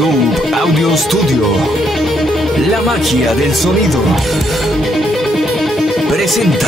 Tube Audio Studio. La magia del sonido. Presenta.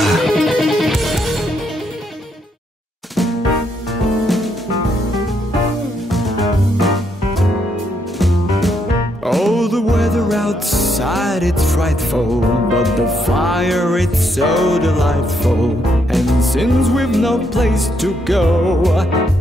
Oh, the weather outside it's frightful, but the fire it's so delightful. And since we've no place to go,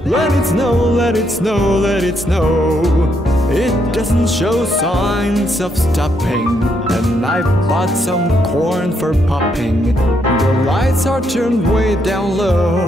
let it snow, let it snow, let it snow. It doesn't show signs of stopping, and I've bought some corn for popping. The lights are turned way down low.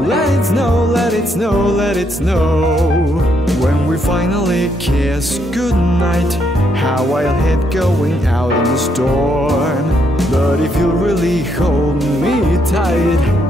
Let it snow, let it snow, let it snow. When we finally kiss goodnight, how I'll hate going out in the storm. But if you really hold me tight,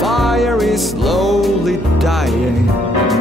fire is slowly dying,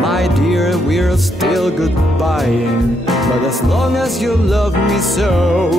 my dear, we're still goodbying. But as long as you love me so,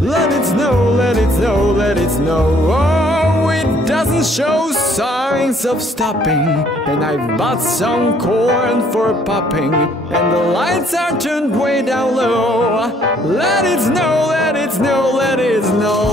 let it snow, let it snow, let it snow. Oh, it doesn't show signs of stopping, and I've bought some corn for popping, and the lights are turned way down low. Let it snow, let it snow, let it snow,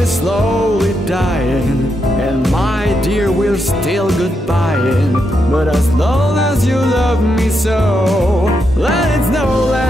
is slowly dying, and my dear, we're still goodbying. But as long as you love me so, let it snow, let